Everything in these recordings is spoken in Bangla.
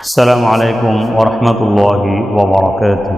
السلام عليكم ورحمة الله وبركاته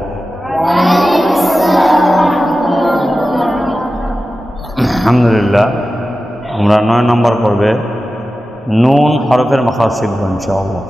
আলহামদুলিল্লাহ আমরা নয় নম্বর পর্বে নুন হরফের মাখা শিখব ইনশাআল্লাহ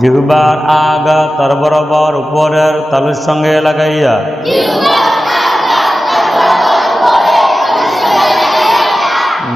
জিহবার আগা তার বরাবর উপরের তালুর সঙ্গে লাগাইয়া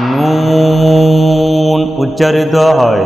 নুন উচ্চারিত হয়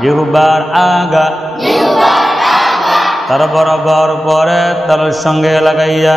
জিহবার আগা। তার বরাবর পরে তালুর সঙ্গে লাগাইয়া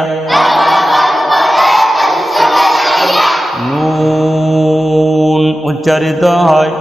নুন উচ্চারিত হয়।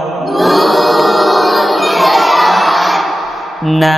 না।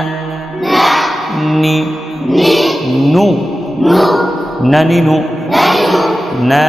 নি। নু। নানি নু না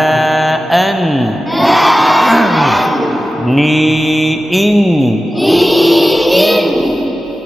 ني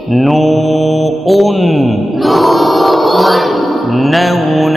نوء نو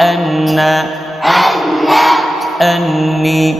أن. أن. أني.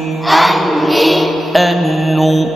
أنو.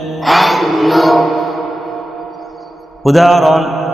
உதாரணம்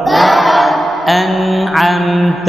أنعمت.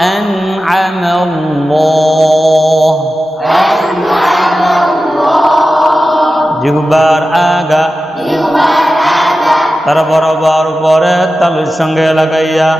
أنعم الله. জিহবার আগা। তারা বরাবর পরে তালুর সঙ্গে লাগাইয়া।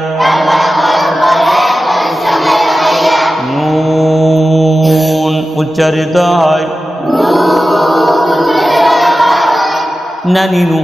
নুন উচ্চারিত হয়। নানিনু।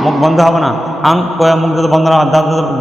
মুখ বন্ধ হবে না। আং কয়া মুখ যাতে বন্ধ না হয়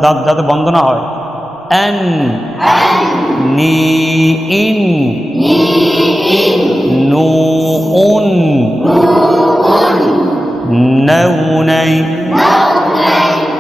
দাঁত যাতে বন্ধ না হয়। أن. ني إن. نوء نوني.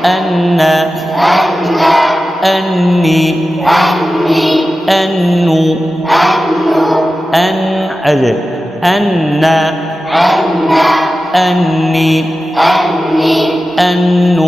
أن. أني. أن. أن. أن. أن. أني. أني. أن. أن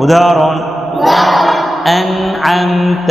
مدار مدار أنعمت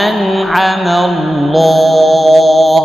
أنعم الله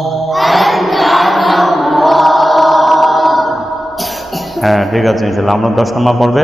হ্যাঁ ঠিক আছে ইনশাল্লাহ আমরা দশ নম্বর পর্বে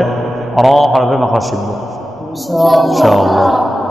র হরফে মাখা শিখবো ইনশাআল্লাহ